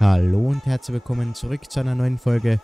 Hallo und herzlich willkommen zurück zu einer neuen Folge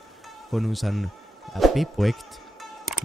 von unserem AB-Projekt.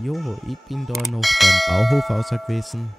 Jo, ich bin da noch beim Bauhof außer gewesen.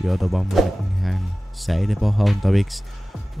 Ja, da waren wir mit Herrn Seidebacher unterwegs.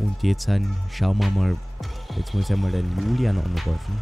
Und jetzt ein, schauen wir mal, jetzt muss ich mal den Julian anrufen.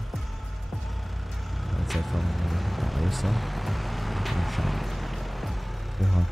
Jetzt einfach mal außer. Mal schauen. Oha.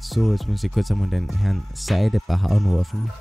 So, jetzt muss ich kurz einmal den Herrn Seidebacher anrufen.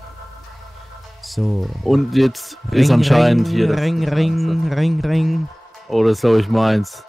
So. Und jetzt ist anscheinend ring, hier. Ring, ring, ring, ring. Oh, das ist glaube ich meins.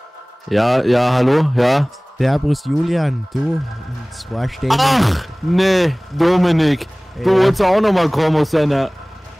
Ja, ja, hallo, ja. Servus Julian, du. Und zwar stehen Ach, nee, Dominik. Du Ja. wolltest auch nochmal kommen aus deiner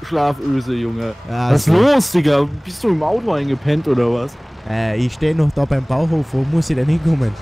Schlaföse, Junge. Ja, Was ist so. los, Digga? Bist du im Auto eingepennt oder was? Äh, ich stehe noch da beim Bauhof. Wo muss ich denn hinkommen?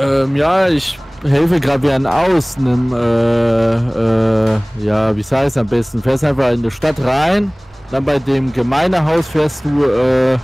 Ähm, ja, ich helfe gerade während aus. Nem, äh, äh, ja, wie sag ich's am besten? Fährst einfach in die Stadt rein, dann bei dem Gemeindehaus fährst du, äh,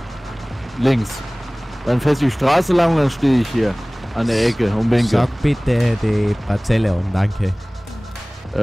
links. Dann fährst du die Straße lang und dann stehe ich hier an der Ecke und winke. Sag bitte die Parzelle und danke. Äh,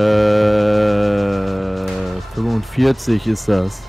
45 ist das.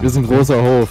Wir sind großer Hof.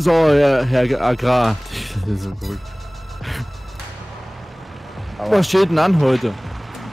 So, ja, Herr Agrar. Das ist so gut. Was steht denn an heute?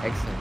Excellent.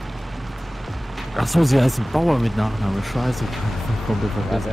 Achso, sie heißen Bauer mit Nachname. Scheiße, ich hab komplett vergessen.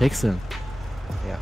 Wechseln. Ja.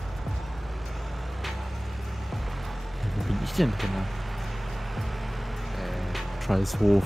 Wo bin ich denn genau? Äh, Scheiß Hof.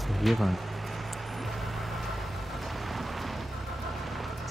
So, hier rein.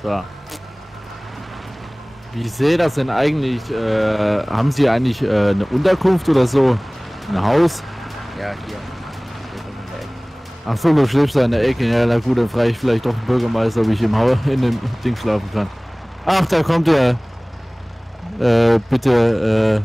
So. Wie sehe das denn eigentlich? Äh, haben Sie eigentlich äh, eine Unterkunft oder so? Ein Haus? ja, hier. Ach so, du schläfst da in der Ecke. Ja, na gut, dann frage ich vielleicht doch einen Bürgermeister, ob ich im Haus in dem Ding schlafen kann. Ach, da kommt er. Äh, bitte,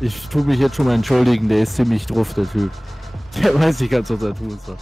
äh, ich tu mich jetzt schon mal entschuldigen, der ist ziemlich drauf, der Typ. Der weiß nicht ganz, was er tun soll.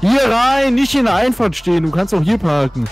Hier rein, nicht in der Einfahrt stehen, du kannst auch hier parken.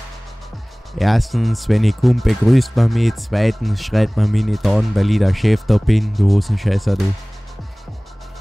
Erstens, wenn ich komme, begrüßt man mich. Zweitens, schreit man mich nicht an, weil ich der Chef da bin. Du Hosenscheißer, du.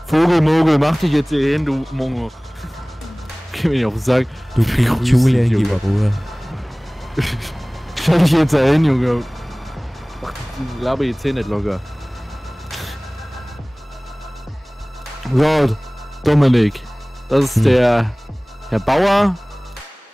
Vogelmogel, mach dich jetzt hier hin, du Mongo. Geh mir nicht auf den Sack. Du Grüß Julian, gib Junge. Ruhe. Stell dich jetzt da hin, Junge. Mach laber die Zähne nicht locker. So, Dominik. Das ist Hm. der Herr Bauer.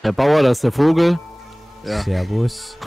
Herr Bauer, das ist der Vogel. Ja. Servus.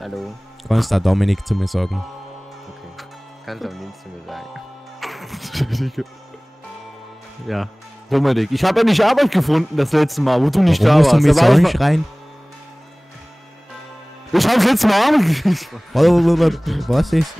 Hallo. Kannst du Dominik zu mir sagen? Okay. Kannst du am Dienst zu mir sagen. ja. Dominik, ich habe ja nicht Arbeit gefunden das letzte Mal, wo du nicht Warum musst da du warst. mich Da so war ich, habe das letzte Mal Arbeit gekriegt. Was ist?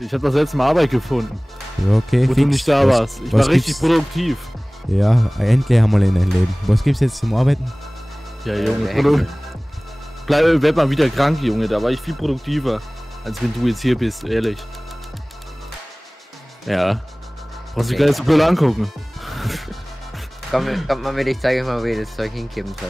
Ich habe das letzte Mal Arbeit gefunden, Ja, okay, wo fix. du nicht da was, warst. Ich war richtig gibt's? produktiv. Ja, endlich haben wir in dein Leben. Was gibt's jetzt zum Arbeiten? Ja, Äh, Junge, produ Hexen. Bleib, werd mal wieder krank, Junge. Da war ich viel produktiver, als wenn du jetzt hier bist, ehrlich. Ja. Brauchst du Okay. gar nicht so blöd angucken. Komm, komm mal mit, ich zeige euch mal, wie ihr das Zeug hinkippen soll.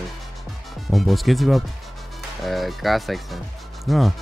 Um was geht's überhaupt? Äh, Gas wechseln. Ja,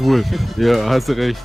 cool. Ja, hast du recht.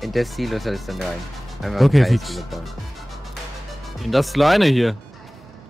In das Silo soll es dann rein. Einfach Okay, fix. In das kleine hier.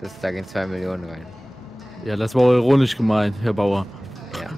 Das da gehen 2 Millionen rein. Ja, das war ironisch gemeint, Herr Bauer. Ja.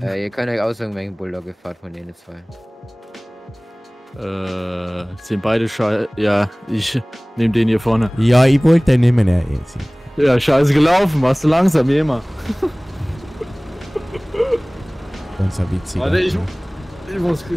äh, ihr könnt euch aussuchen, welchen Bulldog ihr fahrt von denen zwei. Äh, sind beide scheiße. Ja, ich nehme den hier vorne. ja ich wollte den nehmen, ja. Jetzt. Ja, scheiße gelaufen. Warst du langsam, wie immer. Ganz ein witziger. Warte, ich, ich muss.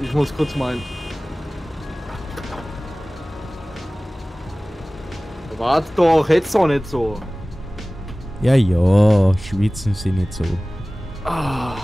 Ich muss kurz meinen. Warte doch, hätt's doch nicht so. Ja, ja, schwitzen sie nicht so. Ah.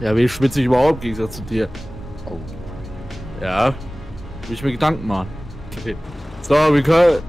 Ja, wie schwitze ich überhaupt im Gegensatz zu dir? Oh. Ja, will ich mir Gedanken machen. Okay. So, wir können.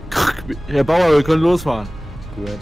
Herr Bauer, wir können losfahren. Gut.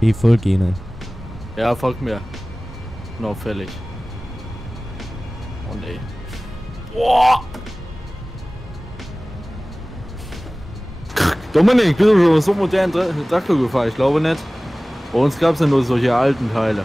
Ich folge ihnen. Ja, folgt mir. Unauffällig. Oh nee. Boah! Dominik, bist du schon so modernen Tra- Traktor gefahren? Ich glaube nicht. Bei uns gab es ja nur solche alten Teile.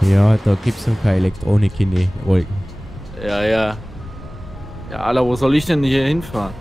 Ja, da gibt's noch keine Elektronik in die Wolken. Ja, ja. Ja, Alter, wo soll ich denn hier hinfahren?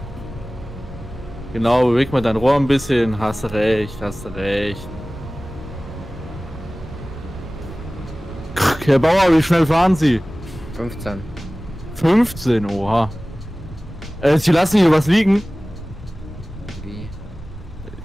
Genau, beweg mal dein Rohr ein bisschen. Hast recht, hast recht. Herr Bauer, wie schnell fahren Sie? 15. 15, oha. Äh, Sie lassen hier was liegen?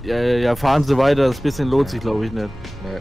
Ja, ja, ja, fahren Sie weiter, das bisschen lohnt sich, glaube ich, nicht. Nö.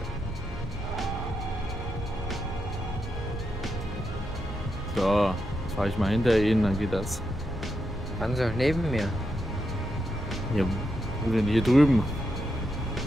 So, fahre ich mal hinter Ihnen, dann geht das. Fahren Sie doch neben mir. Hier, wo denn hier drüben?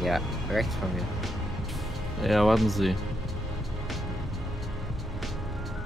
Ja, rechts von mir. Ja, warten Sie.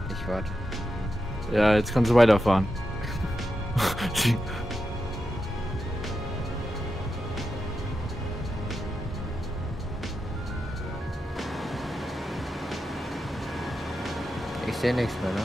Ich warte. Ja, jetzt kannst du weiterfahren. Sehe nichts mehr, ne?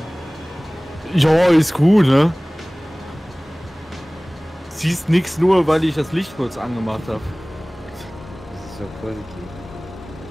ja, ist gut, ne? Siehst nix nur, weil ich das Licht kurz angemacht habe. Das ist so positiv.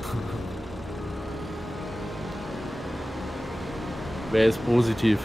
Wer ist positiv?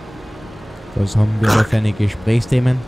Was haben wir da für eine Gesprächsthemen?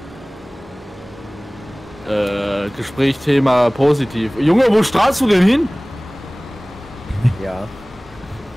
äh, Gesprächsthema positiv. Junge, wo strahlst du denn hin?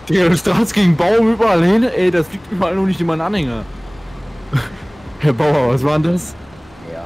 Ja. Digga, du strahlst gegen Baum überall hin. Ey, das liegt überall nur nicht in meinen Anhänger. Herr Bauer, was war denn das? Ja.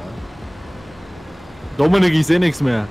Dominik, ich sehe nichts mehr.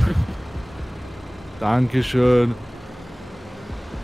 Dankeschön.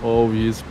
Oh, wie ist.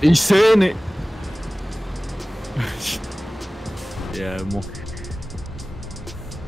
Ich sehe nicht. Ja, mo.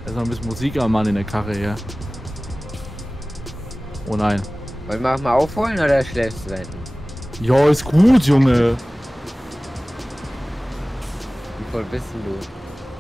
Erstmal ein bisschen Musik am Mann in der Karre hier. Oh nein. Wollen wir auch mal aufholen oder schläfst du da hinten? Ja, ist gut, Junge. Wie voll bist denn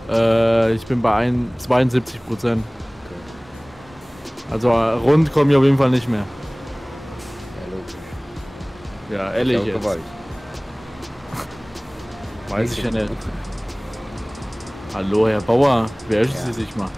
du? Äh, ich bin bei ein, 72 Prozent. Also äh, rund komme ich auf jeden Fall nicht mehr. Ja, logisch. Ja, ehrlich auch jetzt. gewollt. Weiß ich ja nicht. Hallo, Herr Bauer. Beherrschen Ja. Sie sich mal.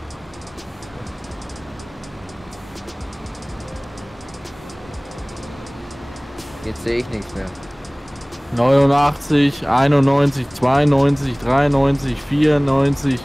Sehe ich nichts mehr. 89, 91, 92, 93, 94,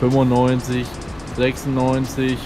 95, 96,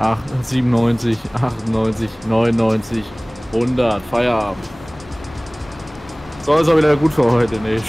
8, 97, 98, 99, 100. Feierabend. So ist auch wieder gut für heute, nicht?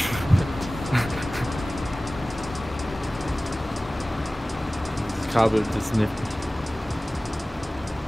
Das Kabel, ist nicht.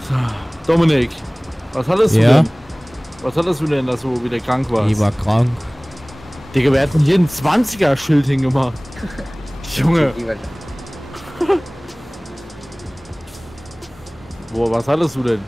So, Dominik, was hattest du Ja? denn? Was hattest du denn, dass du wieder krank warst? Ich war krank. Digga, wir hatten hier ein 20er-Schild hingemacht. Junge, wo, was hattest du denn?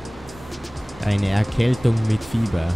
Eine Erkältung mit Fieber.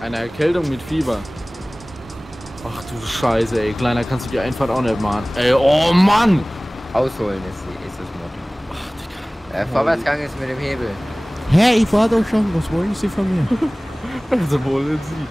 Eine Erkältung mit Fieber. Ach du Scheiße, ey. Kleiner kannst du die Einfahrt auch nicht machen. Ey, oh Mann! Ausholen ist, ist das Motto. Äh, Vorwärtsgang ist mit dem Hebel. Hä, ich fahr doch schon. Was wollen Sie von mir? Also wollen sie.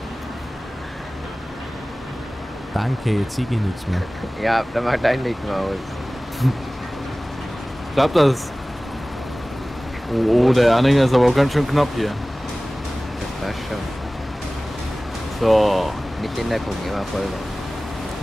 Danke, jetzt sehe ich nichts mehr. Ja, dann mach dein Licht mal aus. Klappt das? Oh, oh, der Anhänger ist aber auch ganz schön knapp hier. Das passt schon. So. Nicht hintergucken, immer voll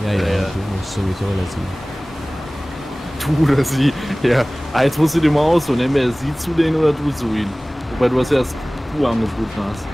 Ja, ja, Ja, ja. du musst sowieso alles sehen. Du oder sie. Ja, eins musst du dir mal aussuchen. Entweder sie zu denen oder du zu ihnen. Wobei du hast erst du angeboten hast.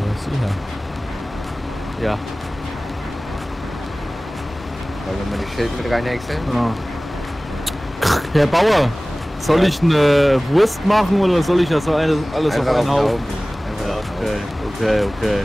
Ja, sicher. Ja. Wollen wir mal das Schild mit reinhäckseln? Ja. Herr Bauer, soll Ja. ich eine Wurst machen oder soll ich das alles, alles auf Einfach einen auf den Haufen? Den Okay, okay, okay.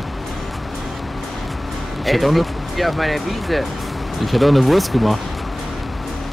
Ich Ey, hätte, auch eine, hier auf meiner Wiese. ich hätte auch eine Wurst gemacht.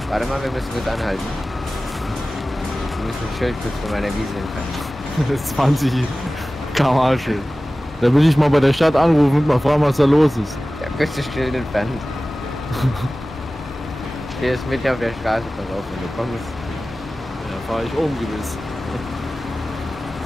Warte mal, wir müssen kurz anhalten. Wir müssen ein Schild kurz von meiner Wiese entfernen. Das 20 km Schild. Da will ich mal bei der Stadt anrufen und mal fragen, was da los ist. Der beste Schild entfernt. Hier ist mitten auf der Straße, pass auf, wenn du kommst. Ja, fahre ich oben gewiss.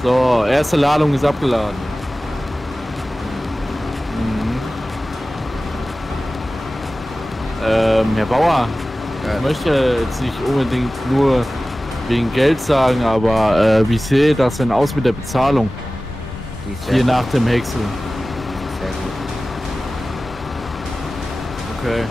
So, erste Ladung ist abgeladen. Mhm. Ähm, Herr Bauer, ich Ja, möchte jetzt nicht unbedingt nur wegen Geld sagen, aber äh, wie sieht das denn aus mit der Bezahlung sehr hier gut, nach dem Häcksel? Sehr gut. Okay,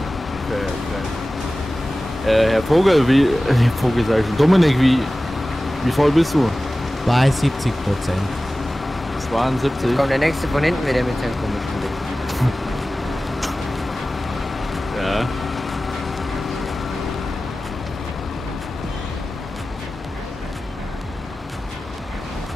okay, okay. Äh, Herr Vogel, wie, äh, Herr Vogel sag ich schon, Dominik, wie, wie voll bist du? Bei 70 Prozent. 72? Kommt der nächste von hinten wieder mit seinem komischen Ding. Ja.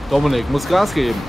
Dominik, muss Gas geben.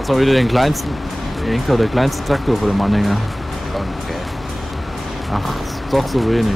Hast mal wieder den kleinsten, doch der kleinste Traktor vor dem Anhänger. Äh, Ach, ist doch so wenig.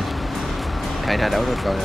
keiner hat 300.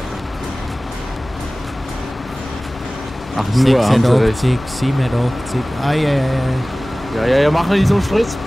Ach, nur haben sie recht. 86, 87. Ai, ai, ai. Ja, ja, ja, mach nicht so einen Stress.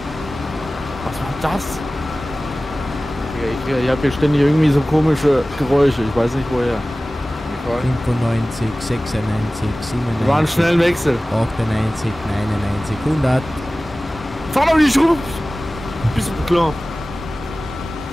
Was war das? Ja, ich, ich habe hier ständig irgendwie so komische Geräusche. Ich weiß nicht woher. Wie voll? 95, 96, 97. Wir waren schnell im Wechsel. 98, 99, 100. Fahr doch nicht rum! Bist du klar?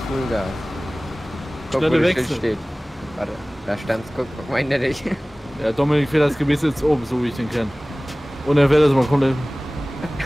Vollgas. Guck, Schnelle wo Wechsel. Steht. Warte, da stand's. Guck, guck mal hinter dich. Ja, Dominik fährt das Gebiss jetzt oben, so wie ich den kenne. Und er fährt das mal komplett.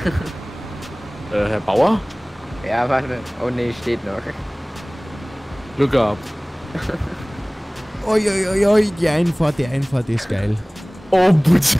äh, Herr Bauer? ja, warte. Oh nee, steht noch. Glück gehabt. Oi, oi, oi, oi, die Einfahrt, die Einfahrt ist geil. Oh, bitte.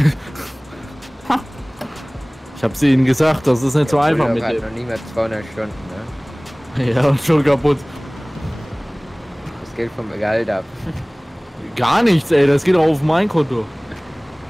Ich hab's Ihnen gesagt, das ist nicht so Der einfach mit dem. noch nie mal 200 Stunden, ne? Ja, schon kaputt. Das Geld vom Gehalt ab. Gar nichts, ey, das geht auch auf mein Konto.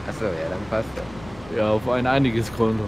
Achso, ja, dann passt das. Ja, auf ein einiges Konto.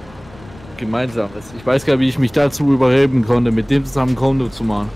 Gemeinsames. Ich weiß gar nicht, wie ich mich dazu überreden konnte, mit dem zusammen Konto zu machen.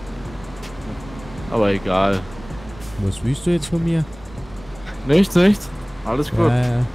Aber egal. Was willst du jetzt von mir? Nichts, nichts. Alles gut. Ja, ja.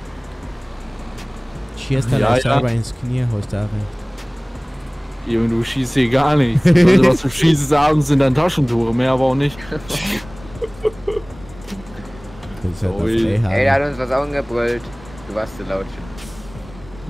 Schießt dann Ja, auch ja. selber ins Knie, hast du auch recht. Junge, du schießt hier gar nichts. Also, was du schießt abends sind dein Taschentore, mehr aber auch nicht. Das ist halt eine Ey, der hat uns was angebrüllt. Du warst zu laut.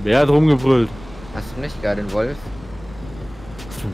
Wer hat rumgebrüllt? Hast du nicht gerade den Wolf?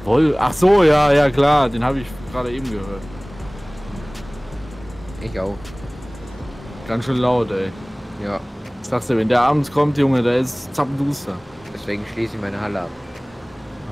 Woll. Ach so, ja, ja klar, den habe ich gerade eben gehört. Ich auch. Ganz schön laut, ey. Ja, Ich sag's dir, wenn der abends kommt, Junge, der ist zappenduster. deswegen schließe ich meine Halle ab.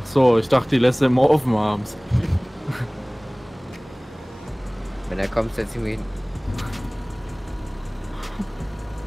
Ach so, ich dachte, die lässt er immer offen abends. Wenn er kommt, setz ich mich hin.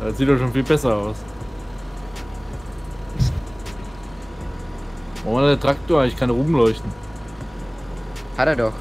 Das sieht doch schon viel besser aus. Warum hat der Traktor eigentlich keine rumleuchten? Hat er doch.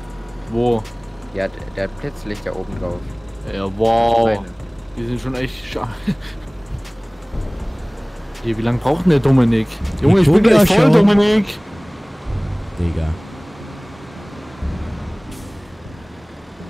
Wo? Ja, der, der hat Blitzlicht da oben drauf. Ja, wow. Meine. Die sind schon echt schade. Hier, wie lange braucht denn der Dominik? Junge, ich tun bin gleich voll, schon. Dominik. Digga.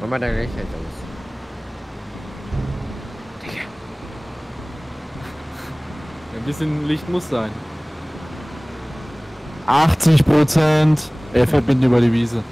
Mach mal dein Licht halt aus. Digga. Ein bisschen Licht muss sein. 80 Prozent. Er fährt mitten über die Wiese.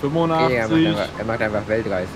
85. Okay, er, macht einfach, er macht einfach Weltreise.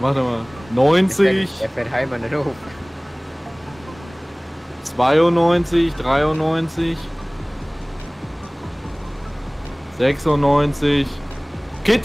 Warte mal. Er 90, fährt, er fährt heim an den Hof. 92, 93, 96, Kit,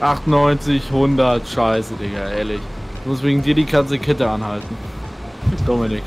98, 100, scheiße, Digga, ehrlich. Ich muss wegen dir die ganze Kette anhalten. Dominik.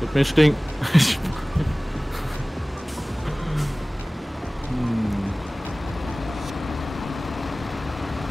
Wird mir stinken.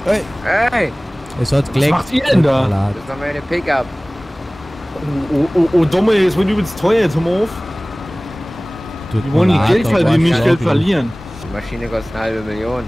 Ey, Ey, es hat geleckt. macht ihr denn da? Das ist doch meine Pickup. Oh, oh, oh, oh Dominik, es wird übelst teuer jetzt, hör mal auf. Tut Die wollen die Geld verdienen, nicht ich Geld verlieren. Die Maschine kostet eine halbe Million.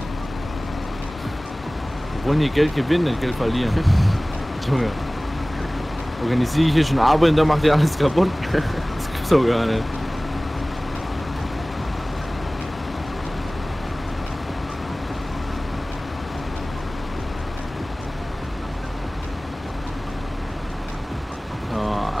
Wir wollen hier Geld gewinnen, nicht Geld verlieren. Junge. Organisiere ich hier schon Arbeit und dann macht ihr alles kaputt. Das gibt's doch gar nicht.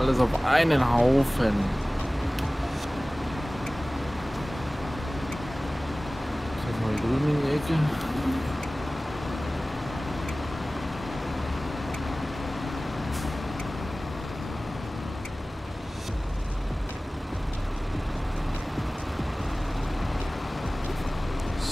Alles auf einen Haufen. Ich mal hier drüben in die Ecke.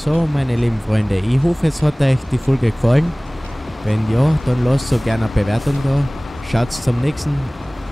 So, meine lieben Freunde, ich hoffe, es hat euch die Folge gefallen. Wenn ja, dann lasst so gerne eine Bewertung da. Schaut zum nächsten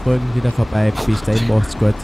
Folgen wieder vorbei. Bis dahin, macht's gut.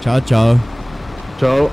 Ciao, ciao. Ciao.